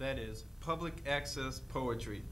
that is, public access poetry.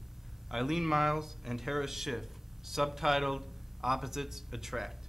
Eileen Myles and Harris Schiff, subtitled Opposites Attract.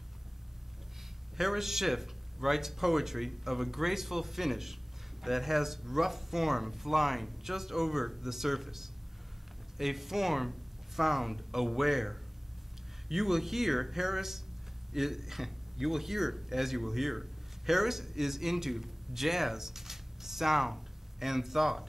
Harris Schiff writes poetry of a graceful finish that has rough form flying just over the surface. A form found aware. You will hear Harris, you will hear as you will hear. Harris is into jazz, sound, and thought.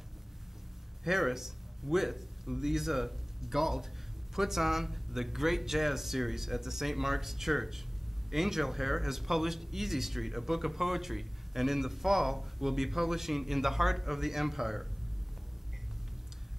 Harris, with Lisa Galt, puts on the Great Jazz series at the St. Mark's Church. Angel Hair has published Easy Street, a book of poetry, and in the fall will be publishing In the Heart of the Empire.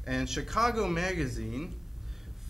And Chicago Magazine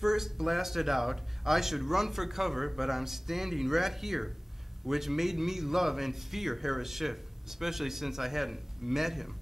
first blasted out, I should run for cover, but I'm standing right here, which made me love and fear Harris Schiff, especially since I hadn't met him.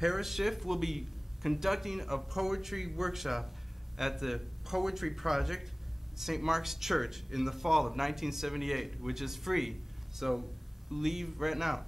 Harris Schiff will be conducting a poetry workshop at the Poetry Project, St. Mark's Church, in the fall of 1978, which is free, so leave right now.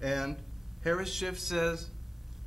And Harris Schiff says,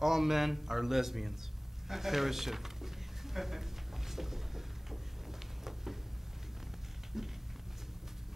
all men are lesbians. Harris Schiff.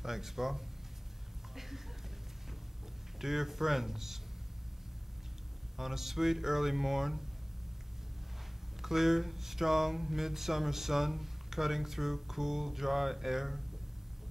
Thanks, Bob. Dear friends, on a sweet early morn, clear, strong midsummer sun cutting through cool, dry air,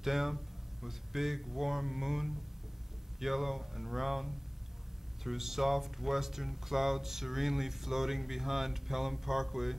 damp with big, warm moon, yellow and round, through soft western clouds serenely floating behind Pelham Parkway,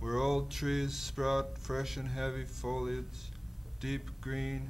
where old trees sprout fresh and heavy foliage, deep green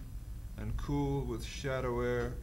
and cool with shadow air,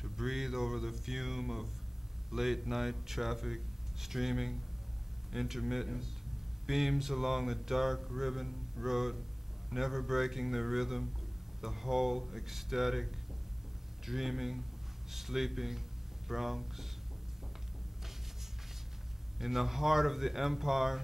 to breathe over the fume of late night traffic streaming, intermittent, beams along the dark ribbon road, never breaking the rhythm, the whole ecstatic, dreaming, sleeping Bronx. In the heart of the empire,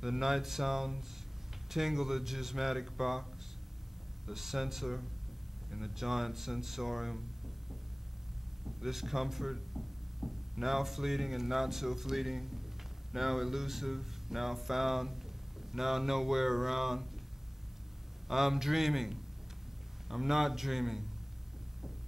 the night sounds tingle the gismatic box, the sensor in the giant sensorium. This comfort, now fleeting and not so fleeting, now elusive, now found, now nowhere around. I'm dreaming. I'm not dreaming.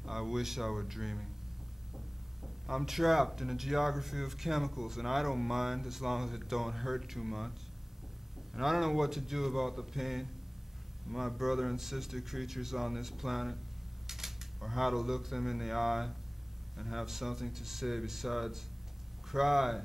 I wish I were dreaming. I'm trapped in a geography of chemicals, and I don't mind as long as it don't hurt too much. And I don't know what to do about the pain my brother and sister creatures on this planet, or how to look them in the eye and have something to say besides cry.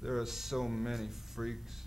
There are so many freaks.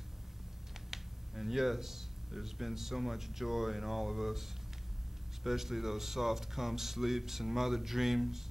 And yes, there's been so much joy in all of us, especially those soft come sleeps and mother dreams,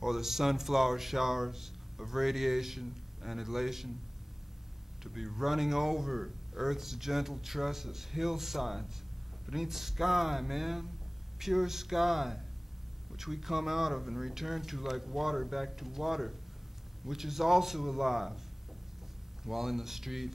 or the sunflower showers of radiation and elation. To be running over Earth's gentle tresses, hillsides, beneath sky, man, pure sky, which we come out of and return to like water back to water, which is also alive. While in the street,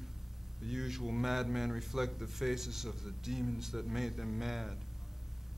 the usual madmen reflect the faces of the demons that made them mad,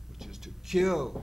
which is to kill,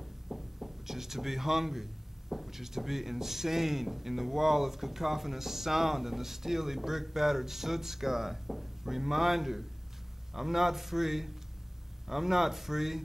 which is to be hungry, which is to be insane in the wall of cacophonous sound and the steely brick battered soot sky. Reminder I'm not free. I'm not free.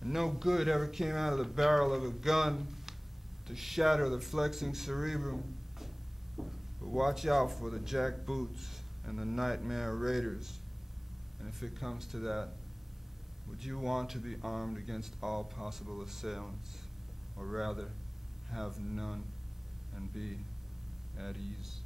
And no good ever came out of the barrel of a gun to shatter the flexing cerebrum. But watch out for the jack boots and the nightmare raiders. And if it comes to that, would you want to be armed against all possible assailants? Or rather, have none and be at ease?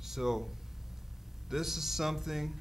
So, this is something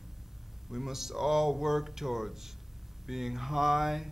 we must all work towards being high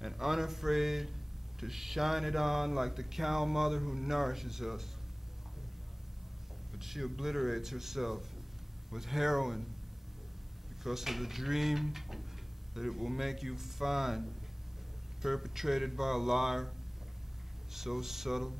and unafraid to shine it on like the cow mother who nourishes us. But she obliterates herself with heroin because of the dream that it will make you fine, perpetrated by a liar so subtle.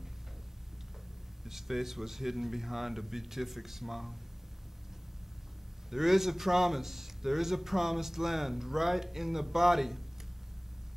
His face was hidden behind a beatific smile. There is a promise, there is a promised land right in the body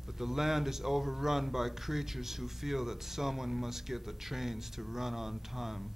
but the land is overrun by creatures who feel that someone must get the trains to run on time.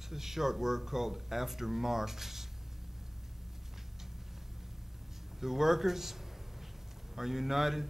It's a short work called After Marx. The workers are united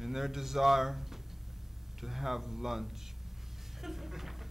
in their desire to have lunch.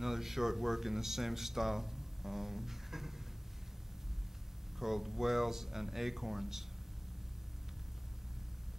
Another short work in the same style um, called Whales and Acorns.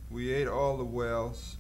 We ate all the whales,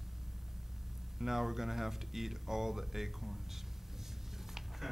now we're going to have to eat all the acorns.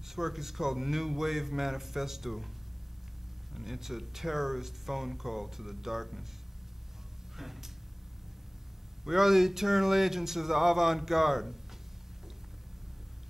This work is called New Wave Manifesto, and it's a terrorist phone call to the darkness. We are the eternal agents of the avant garde.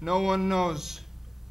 No one knows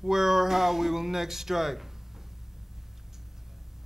where or how we will next strike.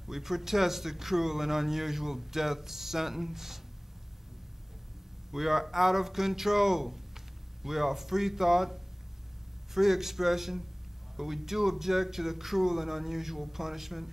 We protest the cruel and unusual death sentence. We are out of control. We are free thought, free expression, but we do object to the cruel and unusual punishment.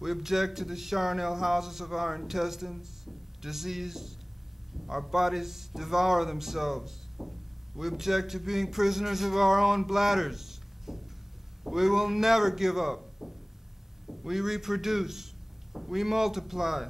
We object to the charnel houses of our intestines, disease. Our bodies devour themselves. We object to being prisoners of our own bladders. We will never give up. We reproduce. We multiply.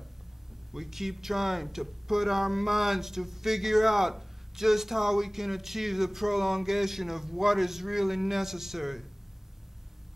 We keep trying to put our minds to figure out just how we can achieve the prolongation of what is really necessary.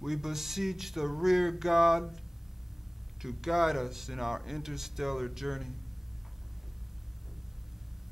We beseech the rear God to guide us in our interstellar journey.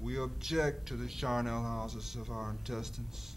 We object to the charnel houses of our intestines,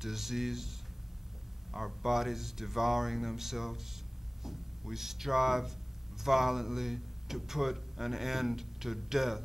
disease, our bodies devouring themselves. We strive violently to put an end to death.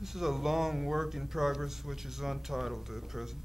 This is a long work in progress which is untitled at present.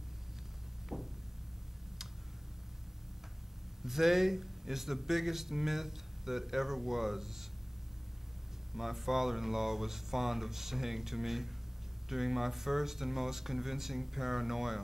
They is the biggest myth that ever was. My father in law was fond of saying to me during my first and most convincing paranoia.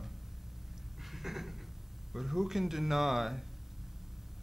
but who can deny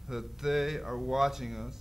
that they are watching us?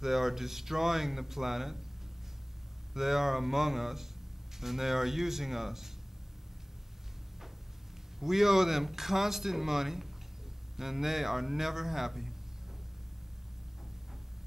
They are destroying the planet. They are among us, and they are using us. We owe them constant money and they are never happy.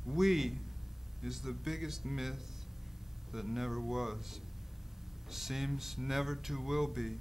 We is the biggest myth that never was, seems never to will be.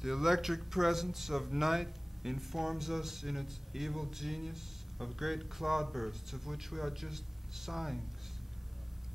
The electric presence of night informs us in its evil genius of great cloudbursts of which we are just signs.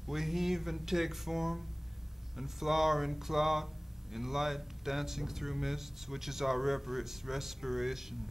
We heave and take form and flower in cloud in light dancing through mists, which is our respiration.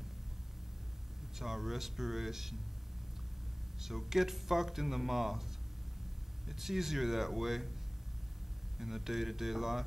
It's our respiration. So get fucked in the mouth. It's easier that way in the day to day life.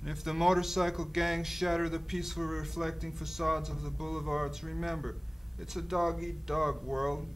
And if the motorcycle gangs shatter the peaceful reflecting facades of the boulevards, remember, it's a dog eat dog world.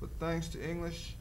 But thanks to English,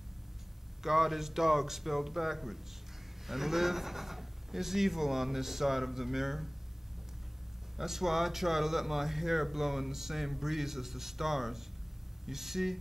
God is dog spelled backwards. And live is evil on this side of the mirror. That's why I try to let my hair blow in the same breeze as the stars. You see,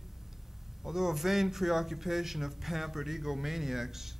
although a vain preoccupation of pampered egomaniacs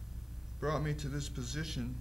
brought me to this position,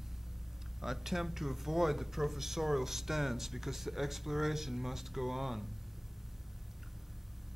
I attempt to avoid the professorial stance because the exploration must go on.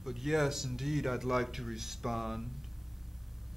But yes, indeed, I'd like to respond.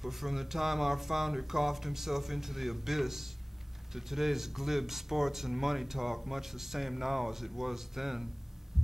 For from the time our founder coughed himself into the abyss, to today's glib sports and money talk, much the same now as it was then.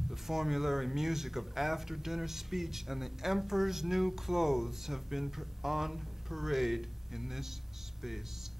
The formulary music of after dinner speech and the emperor's new clothes have been on parade in this space.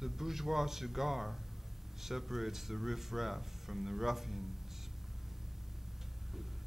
The bourgeois cigar separates the riffraff from the ruffians.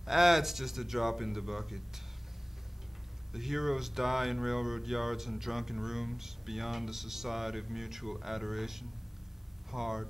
Ah, it's just a drop in the bucket. The heroes die in railroad yards and drunken rooms beyond the society of mutual adoration. Hard,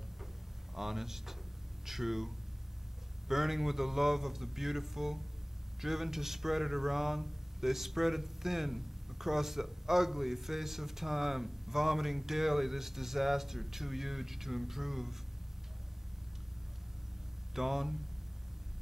honest, true, burning with the love of the beautiful, driven to spread it around, they spread it thin across the ugly face of time, vomiting daily this disaster too huge to improve. Dawn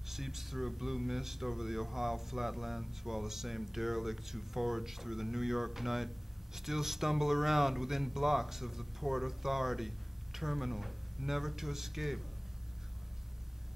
seeps through a blue mist over the Ohio flatlands, while the same derelicts who forage through the New York night still stumble around within blocks of the Port Authority terminal, never to escape.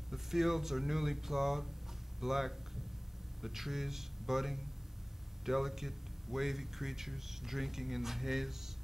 The fields are newly plowed, black, the trees budding, delicate, wavy creatures drinking in the haze.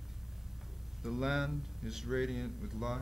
The land is radiant with life.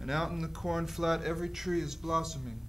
And out in the corn flat, every tree is blossoming.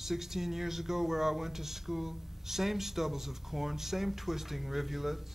Sixteen years ago, where I went to school, same stubbles of corn, same twisting rivulets.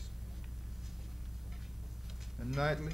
And nightly,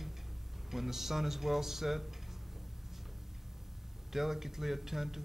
when the sun is well set, delicately attentive,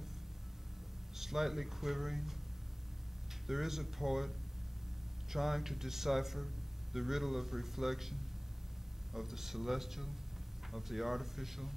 slightly quivering, there is a poet trying to decipher the riddle of reflection, of the celestial, of the artificial,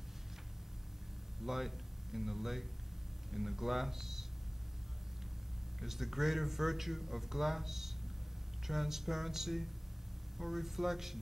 light in the lake, in the glass. Is the greater virtue of glass transparency or reflection?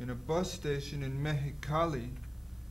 In a bus station in Mexicali,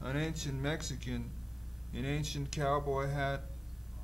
an ancient Mexican in ancient cowboy hat,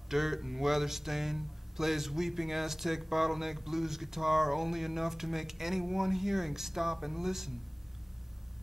dirt and weather stain, plays weeping Aztec bottleneck blues guitar only enough to make anyone hearing stop and listen.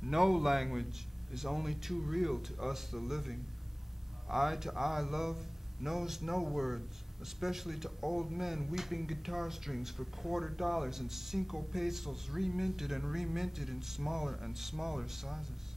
No language is only too real to us the living. Eye to eye love knows no words, especially to old men weeping guitar strings for quarter dollars and cinco pesos reminted and reminted in smaller and smaller sizes.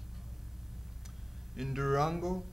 In Durango,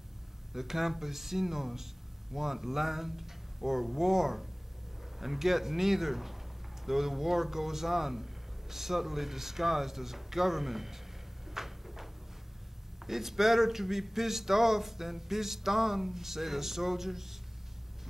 the campesinos want land or war and get neither, though the war goes on, subtly disguised as government. It's better to be pissed off than pissed on, say the soldiers,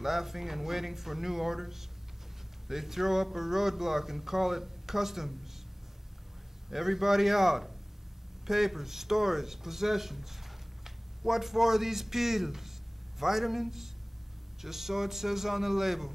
laughing and waiting for new orders. They throw up a roadblock and call it customs. Everybody out. Papers, stores, possessions. What for these pills? Vitamins? Just so it says on the label.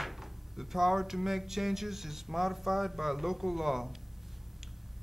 The power to make changes is modified by local law.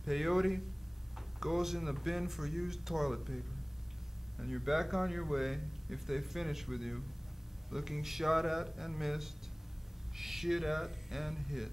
Peyote goes in the bin for used toilet paper. And you're back on your way if they finish with you, looking shot at and missed, shit at and hit.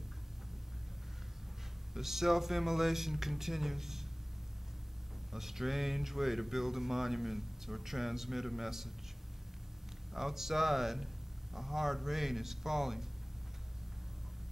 The self-immolation continues. A strange way to build a monument or transmit a message. Outside, a hard rain is falling.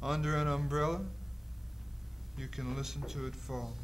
Under an umbrella, you can listen to it fall.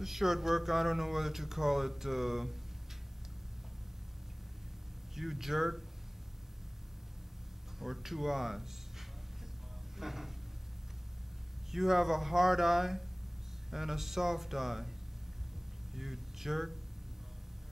It's a short work. I don't know whether to call it uh, You Jerk or Two Eyes. you have a hard eye and a soft eye. You jerk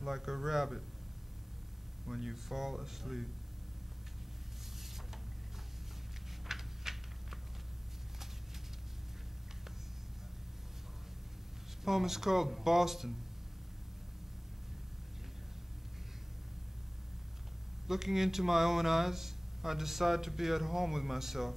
like a rabbit when you fall asleep. Poem is called Boston. Looking into my own eyes, I decide to be at home with myself.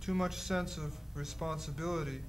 Too much sense of responsibility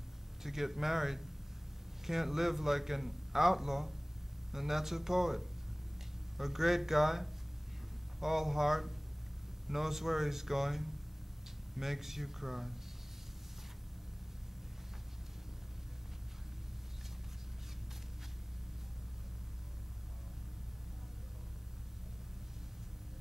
to get married. Can't live like an outlaw and that's a poet. A great guy, all heart, knows where he's going, makes you cry.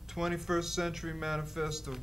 Twenty-first Century Manifesto.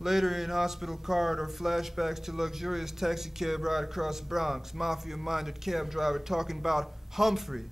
Later in hospital corridor, flashbacks to luxurious taxicab ride across Bronx. Mafia-minded cab driver talking about Humphrey,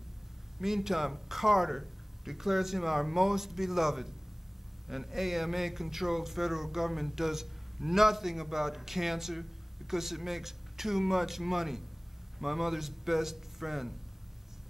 Meantime, Carter declares him our most beloved. An AMA controlled federal government does nothing about cancer because it makes too much money. My mother's best friend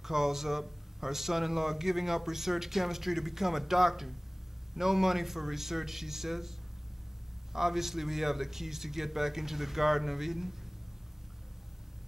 calls up our son in law giving up research chemistry to become a doctor. No money for research, she says. Obviously, we have the keys to get back into the Garden of Eden.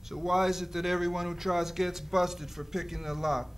So why is it that everyone who tries gets busted for picking the lock?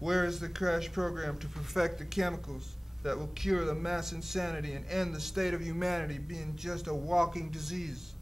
Where is the crash program to perfect the chemicals that will cure the mass insanity and end the state of humanity being just a walking disease?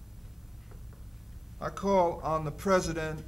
I call on the President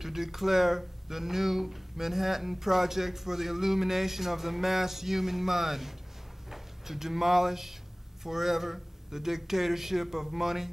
to declare the new Manhattan Project for the illumination of the mass human mind, to demolish forever the dictatorship of money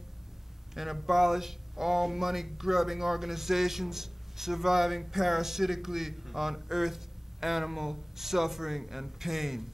and abolish all money grubbing organizations surviving parasitically on earth, animal suffering and pain.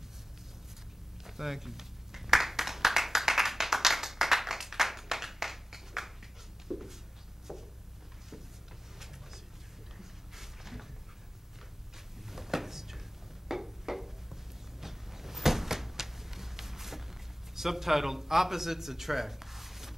Thank you. Subtitled Opposites Attract.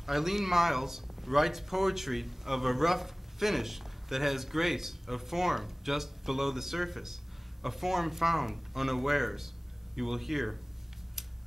Eileen Myles writes poetry of a rough finish that has grace of form just below the surface, a form found unawares, you will hear.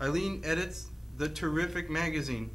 Eileen edits the terrific magazine,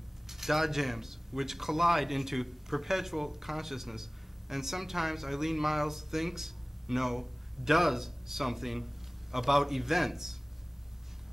Dodgems, which collide into perpetual consciousness, and sometimes Eileen Myles thinks, no, does something about events.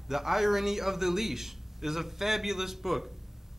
The Irony of the Leash is a fabulous book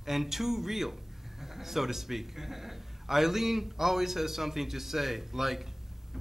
and too real, so to speak. Eileen always has something to say, like,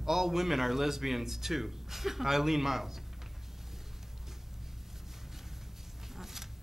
all women are lesbians too. Eileen Myles.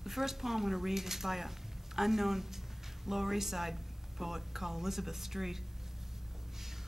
The first poem I'm going to read is by an unknown Lower East Side poet called Elizabeth Street,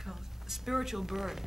called Spiritual Bird.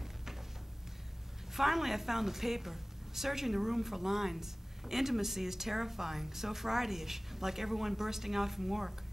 Finally, I found the paper, searching the room for lines. Intimacy is terrifying, so Friday-ish, like everyone bursting out from work.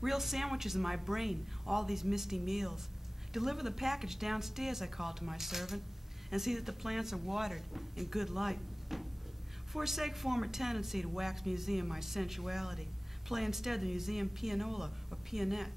Real sandwiches in my brain, all these misty meals. Deliver the package downstairs, I call to my servant, and see that the plants are watered in good light. Forsake former tendency to wax museum my sensuality. Play instead the museum pianola or pianette.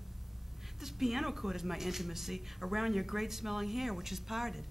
This piano chord is my intimacy around your great smelling hair, which is parted.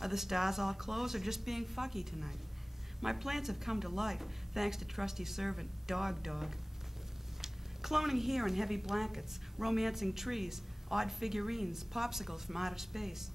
Are the stars all closed or just being fucky tonight? My plants have come to life, thanks to trusty servant, Dog Dog. Cloning here in heavy blankets, romancing trees, odd figurines, popsicles from outer space.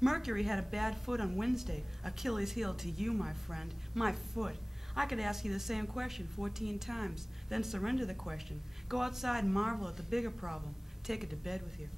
Mercury had a bad foot on Wednesday, Achilles heel to you, my friend, my foot. I could ask you the same question 14 times, then surrender the question. Go outside and marvel at the bigger problem. Take it to bed with you.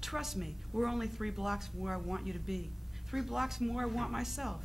Trust me, we're only three blocks from where I want you to be. Three blocks from where I want myself.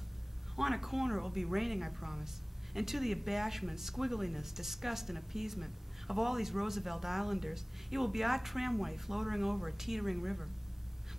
On a corner it will be raining, I promise. And to the abashment, squiggliness, disgust, and appeasement of all these Roosevelt Islanders, it will be our tramway floating over a teetering river.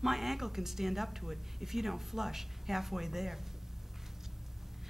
My ankle can stand up to it if you don't flush halfway there.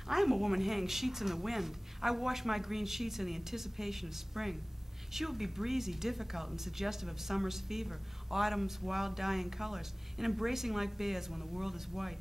I am a woman hanging sheets in the wind. I wash my green sheets in the anticipation of spring. She will be breezy, difficult, and suggestive of summer's fever, autumn's wild dying colors, and embracing like bears when the world is white.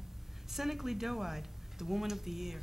Cynically doe-eyed, the woman of the year.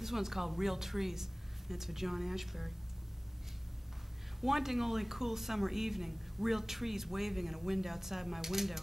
This one's called Real Trees, and it's for John Ashbery. Wanting only cool summer evening, real trees waving in a wind outside my window.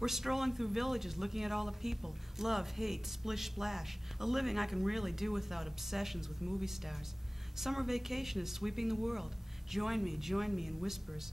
We're strolling through villages looking at all the people, love, hate, splish, splash, a living I can really do without obsessions with movie stars. Summer vacation is sweeping the world. Join me, join me in whispers.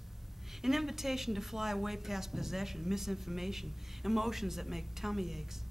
An invitation to fly away past possession, misinformation, emotions that make tummy aches.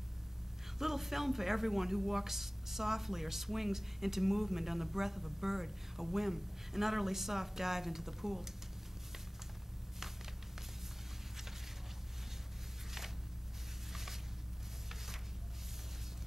Little film for everyone who walks softly or swings into movement on the breath of a bird, a whim, an utterly soft dive into the pool.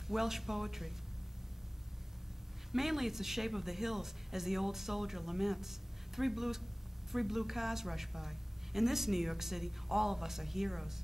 Welsh poetry. Mainly it's the shape of the hills as the old soldier laments. Three blue, three blue cars rush by. In this New York City, all of us are heroes.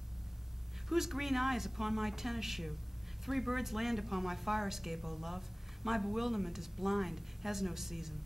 Whose green eyes upon my tennis shoe? Three birds land upon my fire escape, oh love. My bewilderment is blind, has no season.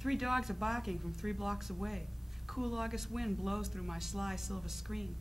Three dogs are barking from three blocks away. Cool August wind blows through my sly silver screen.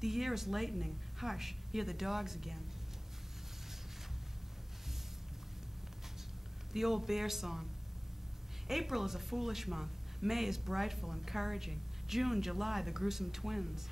The year is lightening. Hush, hear the dogs again. The old bear song. April is a foolish month. May is brightful, encouraging. June, July, the gruesome twins.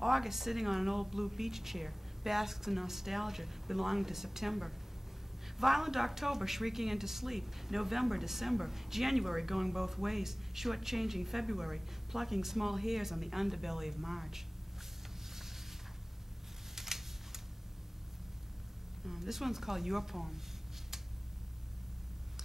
August, sitting on an old blue beach chair, basks in nostalgia belonging to September. Violent October shrieking into sleep, November, December, January going both ways, short-changing February, plucking small hairs on the underbelly of March. Um, this one's called Your Poem.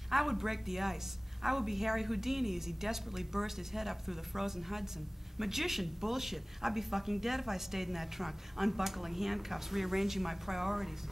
I would break the ice. I would be Harry Houdini as he desperately burst his head up through the frozen Hudson. Magician, bullshit. I'd be fucking dead if I stayed in that trunk, unbuckling handcuffs, rearranging my priorities.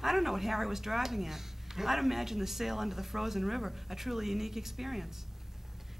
I don't know what Harry was driving at. I'd imagine the sail under the frozen river a truly unique experience.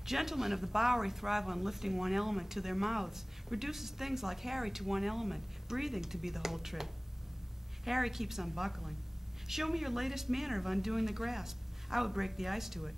Gentlemen of the Bowery thrive on lifting one element to their mouths, reduces things like Harry to one element, breathing to be the whole trip. Harry keeps unbuckling. Show me your latest manner of undoing the grasp. I would break the ice to it.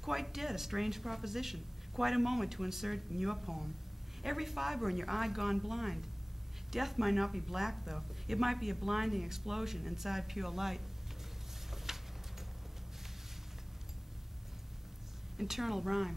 Quite dead, a strange proposition. Quite a moment to insert in your poem. Every fiber in your eye gone blind. Death might not be black, though. It might be a blinding explosion inside pure light. Internal rhyme.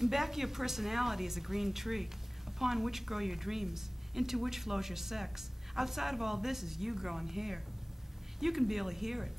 In back of your personality is a green tree, upon which grow your dreams, into which flows your sex. Outside of all this is you growing hair. You can barely hear it.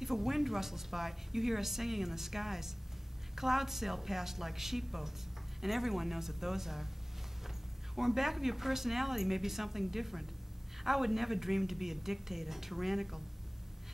If a wind rustles by, you hear a singing in the skies. Clouds sail past like sheep boats, and everyone knows what those are. Or in back of your personality may be something different. I would never dream to be a dictator, tyrannical.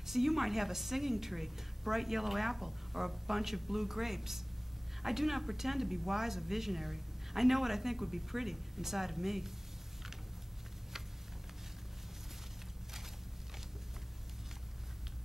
See, you might have a singing tree, bright yellow apple, or a bunch of blue grapes. I do not pretend to be wise or visionary. I know what I think would be pretty inside of me.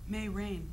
May rain.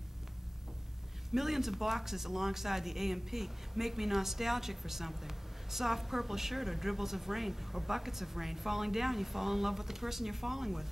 Millions of boxes alongside the A&P make me nostalgic for something. Soft purple shirt or dribbles of rain or buckets of rain falling down, you fall in love with the person you're falling with.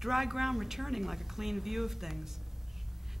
Dry ground returning like a clean view of things.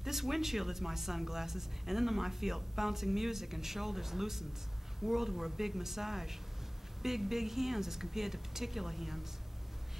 This windshield is my sunglasses, and in them I feel bouncing music and shoulders loosens. World were a big massage. Big, big hands as compared to particular hands.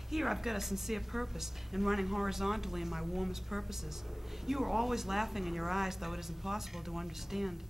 Here I've got a sincere purpose in running horizontally in my warmest purposes. You are always laughing in your eyes, though it is impossible to understand.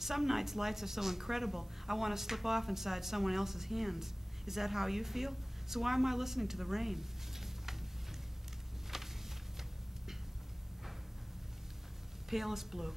Some nights lights are so incredible, I want to slip off inside someone else's hands. Is that how you feel? So why am I listening to the rain? Palest blue.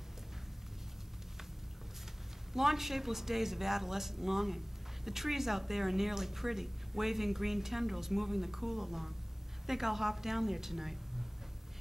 Long, shapeless days of adolescent longing. The trees out there are nearly pretty, waving green tendrils moving the cool along. Think I'll hop down there tonight.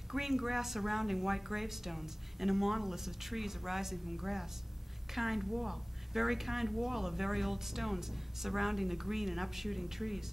Green grass surrounding white gravestones and a monolith of trees arising from grass. Kind wall, very kind wall of very old stones surrounding the green and upshooting trees.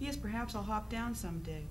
Yes, perhaps I'll hop down some day.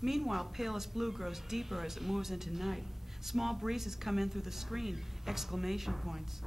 Meanwhile, palest blue grows deeper as it moves into night. Small breezes come in through the screen, exclamation points.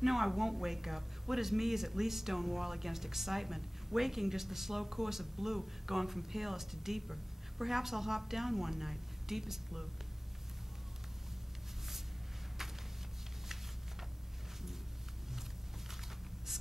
No, I won't wake up. What is me is at least stone wall against excitement, waking just the slow course of blue, going from palest to deeper. Perhaps I'll hop down one night, deepest blue.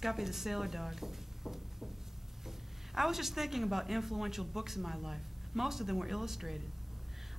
Scuppy the Sailor Dog. I was just thinking about influential books in my life. Most of them were illustrated.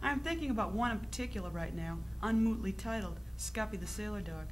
I am thinking about one in particular right now, unmootly titled Scuppy the Sailor Dog.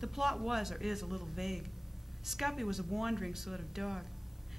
The plot was or is a little vague. Scuppy was a wandering sort of dog.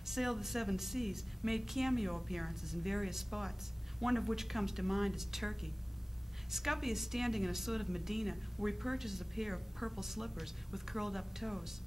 Sailed the seven seas, made cameo appearances in various spots, one of which comes to mind is Turkey. Scuppy is standing in a sort of Medina where he purchases a pair of purple slippers with curled up toes.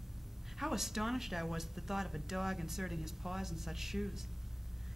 How astonished I was at the thought of a dog inserting his paws in such shoes.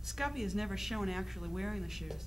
Scuppy is never shown actually wearing the shoes.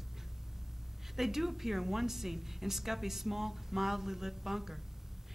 They do appear in one scene in Scuppy's small, mildly lit bunker.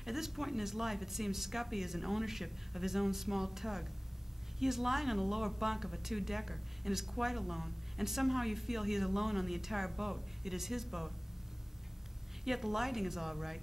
At this point in his life, it seems Scuppy is in ownership of his own small tug. He is lying on the lower bunk of a two-decker and is quite alone, and somehow you feel he is alone on the entire boat. It is his boat. Yet the lighting is all right.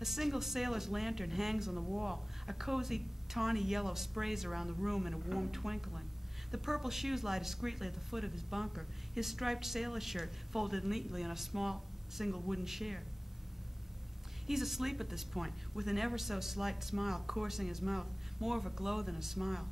A single sailor's lantern hangs on the wall. A cozy tawny yellow sprays around the room in a warm twinkling. The purple shoes lie discreetly at the foot of his bunker, his striped sailor shirt folded neatly on a small single wooden chair. He's asleep at this point, with an ever so slight smile coursing his mouth, more of a glow than a smile.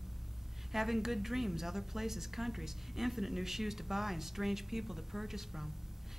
Having good dreams, other places, countries, infinite new shoes to buy, and strange people to purchase from.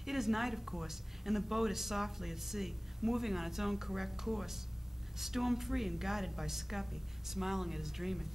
It is night, of course, and the boat is softly at sea, moving on its own correct course storm free and guided by Scuppy, smiling at his dreaming.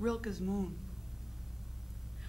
Rilke's moon.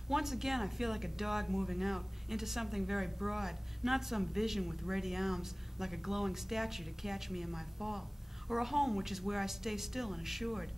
Once again, I feel like a dog moving out into something very broad, not some vision with ready arms like a glowing statue to catch me in my fall, or a home which is where I stay still and assured.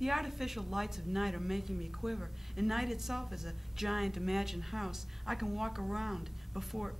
The artificial lights of night are making me quiver, and night itself is a giant imagined house I can walk around before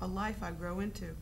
a life I grow into.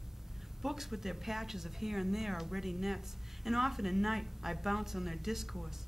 Books with their patches of here and there are ready nets, and often at night I bounce on their discourse.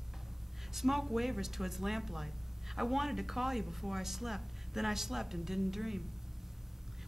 Smoke wavers towards lamplight. I wanted to call you before I slept, then I slept and didn't dream.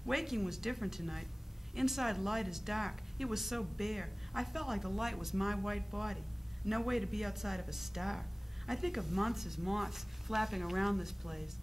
Waking was different tonight. Inside light is dark. It was so bare. I felt like the light was my white body. No way to be outside of a star. I think of months as moths flapping around this place.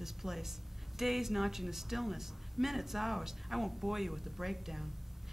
This place. Days notching the stillness. Minutes, hours. I won't bore you with the breakdown.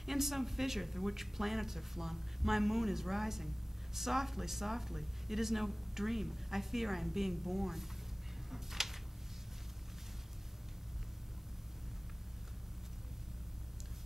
In some fissure through which planets are flung, my moon is rising. Softly, softly. It is no dream. I fear I am being born.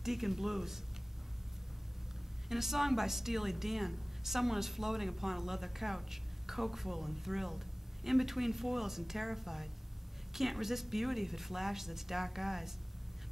Deacon Blues. In a song by Steely Dan, someone is floating upon a leather couch, cokeful and thrilled, in between foils and terrified. Can't resist beauty if it flashes its dark eyes.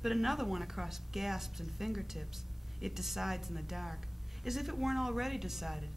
But another one across gasps and fingertips. It decides in the dark, as if it weren't already decided,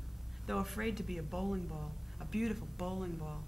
though afraid to be a bowling ball, a beautiful bowling ball.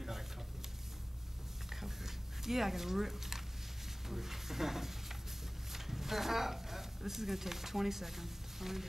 You got a couple. Covered. Yeah, I got a real. This is gonna take twenty seconds to find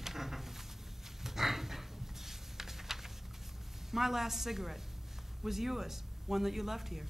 it. My last cigarette was yours, one that you left here.